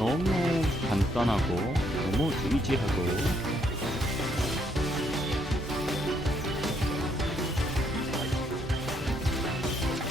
너무 간단하고 너무 이지하고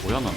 뭐야 나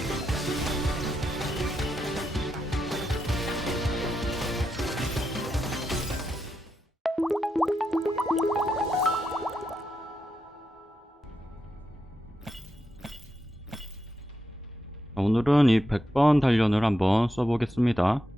오늘은 이 100번 단련을 한번 써보겠습니다.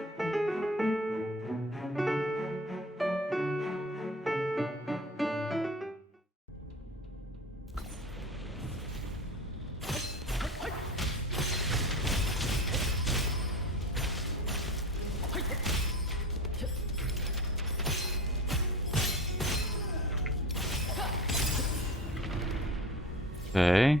오케이.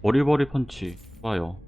버리버리 펀치. 좋아요.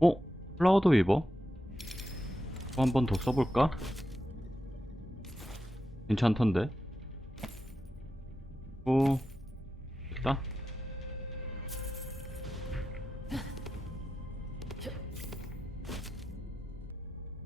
어? 클라우드 위버? 이거 한번 더 써볼까? 괜찮던데? 오, 됐다.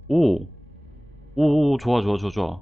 오! 오, 좋아, 좋아, 좋아, 좋아.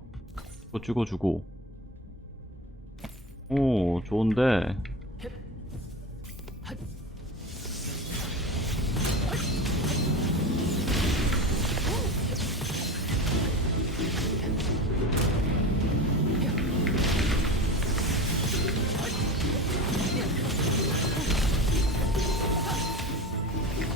이거 찍어주고. 오, 좋은데.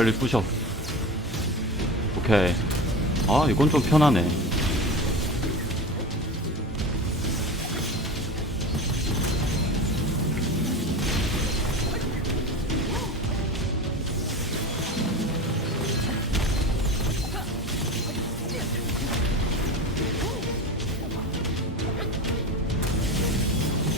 빨리 부셔. 오케이. 아, 이건 좀 편하네.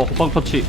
어, 호빵 터치.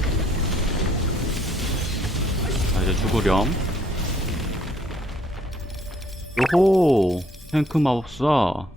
아, 이제 죽으렴. 요호! 탱크 마법사.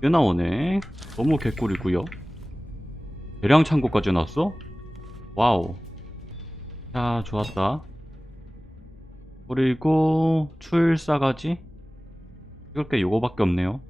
꽤 나오네. 너무 개꿀이구요. 대량 창고까지 나왔어? 와우. 자, 좋았다. 그리고, 출사가지? 찍을 게 요거밖에 없네요.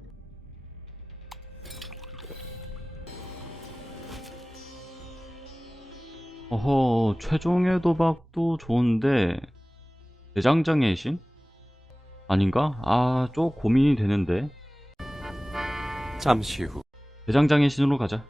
어허, 최종의 도박도 좋은데, 대장장의 신? 아닌가? 아, 좀 고민이 되는데. 잠시 후 대장장의 신으로 가자.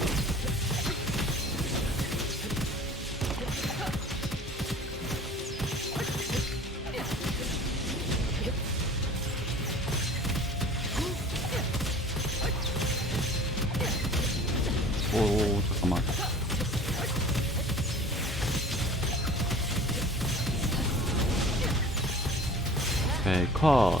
컷.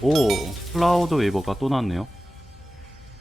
오, 클라우드 웨이버가 또 났네요.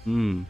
음.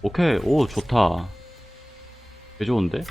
오케이, 오, 좋다. 개 좋은데?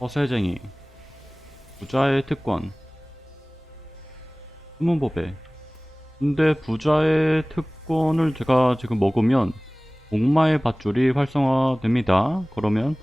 허세쟁이 부자의 특권 숨은 법에 근데 부자의 특권을 제가 지금 먹으면 목마의 밧줄이 활성화됩니다. 그러면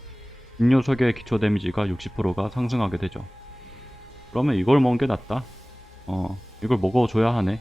이 녀석의 기초 데미지가 60%가 상승하게 되죠. 그러면 이걸 먹는 게 낫다. 어 이걸 먹어줘야 하네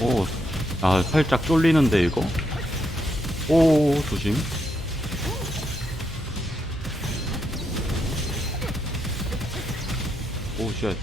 오, 아, 살짝 쫄리는데, 이거? 오, 조심. 오, 쉣.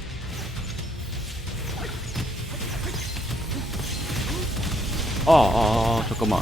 아, 아, 아, 잠깐만.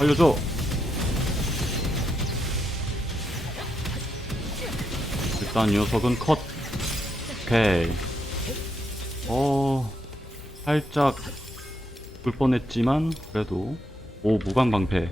알려줘. 일단 이 녀석은 컷. 오케이. 어, 살짝 불 뻔했지만 그래도 오 무관 방패.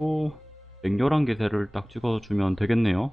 오 맹렬한 기세를 딱 찍어주면 되겠네요.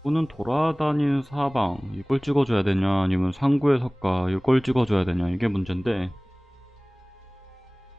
이거는 돌아다니는 사방 이걸 찍어줘야 되냐 아니면 상구의 석가 이걸 찍어줘야 되냐 이게 문제인데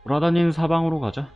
돌아다니는 사방으로 가자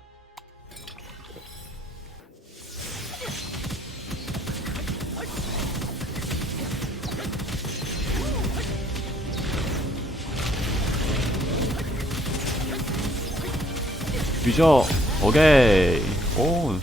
뒤져 오케이 오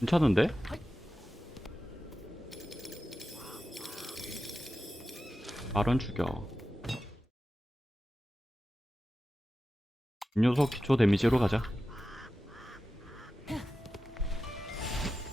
괜찮은데? 발은 죽여. 이 녀석 기초 데미지로 가자.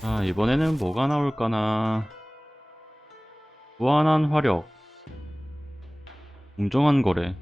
아, 이번에는 뭐가 나올까나. 무한한 화력. 공정한 거래.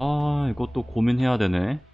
아, 이것도 고민해야 되네.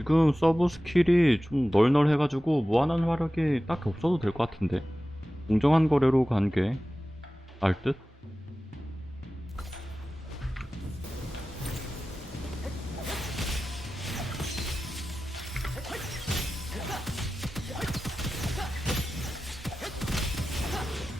지금 서브 스킬이 좀 널널해가지고 무한한 화력이 딱히 없어도 될 것 같은데. 공정한 거래로 간 게 알 듯?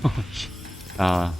아,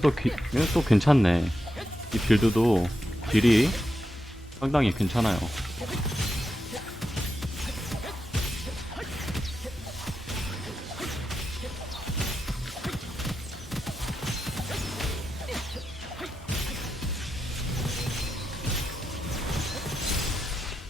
또, 기, 또 괜찮네. 이 빌드도 딜이 상당히 괜찮아요.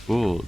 굿.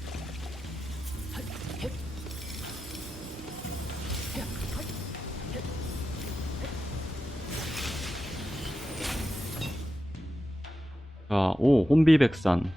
자, 오, 혼비백산.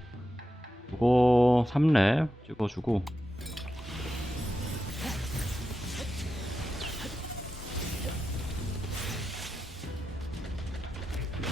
그거 3렙 찍어주고.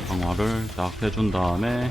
강화를 딱 해준 다음에.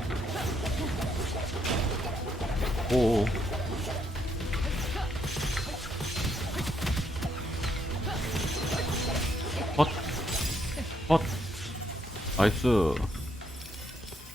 오. 헛. 헛. 나이스.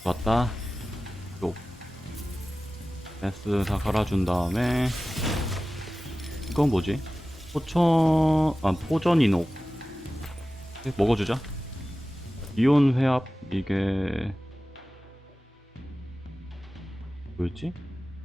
왔다. 요. S 다 갈아준 다음에 이건 뭐지? 포천 아 포전 인옥 네, 먹어주자. 이온 회합 이게 뭐였지?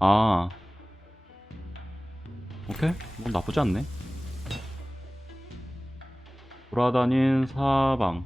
아 오케이 뭐 나쁘지 않네. 돌아다닌 사방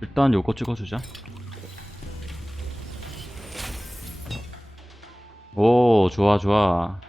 일단 요거 찍어주자. 오, 좋아, 좋아.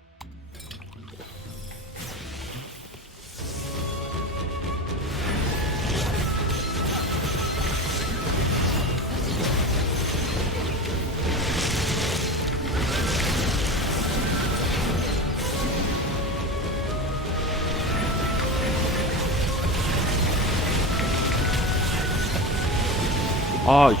아이씨.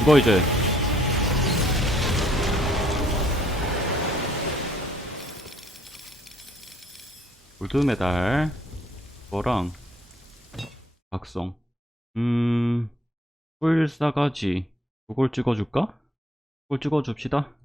이거 이제. 골드 메달. 이거랑. 각성. 음. 꿀 싸가지. 그걸 찍어줄까? 그걸 찍어줍시다.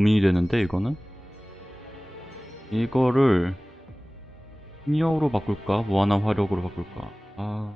고민이 되는데 이거는? 이거를 히어로 바꿀까? 무한한 화력으로 바꿀까? 아...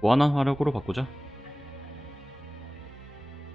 무한한 화력으로 바꾸자.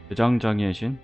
대장장의 신.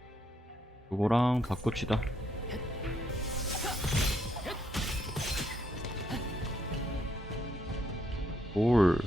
이거랑 바꿉시다. 볼.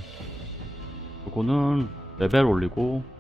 이거는 레벨 올리고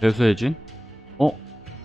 배수해진? 어?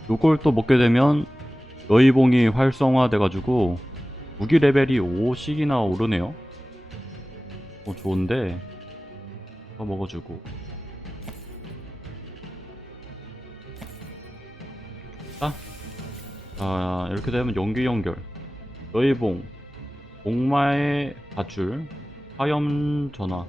요걸 또 먹게 되면 여의봉이 활성화돼가지고 무기 레벨이 5씩이나 오르네요. 어, 좋은데. 더 먹어주고. 아, 아, 이렇게 되면 연기 연결. 여의봉, 목마의 밧줄, 화염 전화.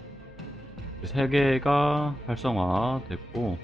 이세 개가 활성화 됐고,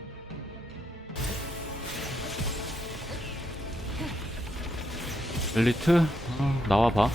엘리트? 아, 나와봐.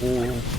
오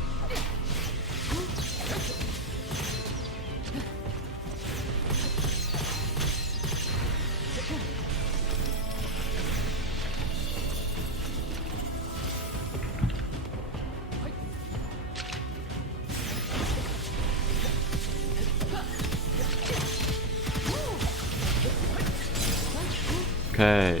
오케이.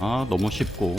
아 너무 쉽고.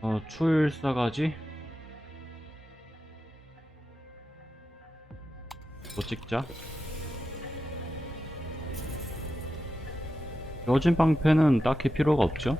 어 출사가지? 또 찍자. 여진 방패는 딱히 필요가 없죠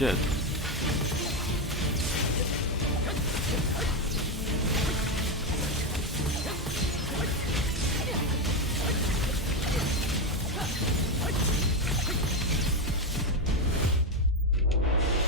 쉣.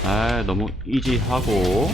아 너무 이지하고